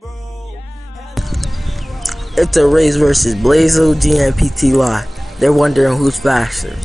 the. It's a race versus Blazo GMPT Lie. They're wondering who's faster.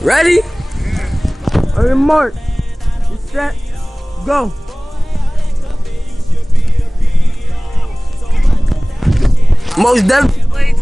Ready? On your mark. Get set. Go. Most definitely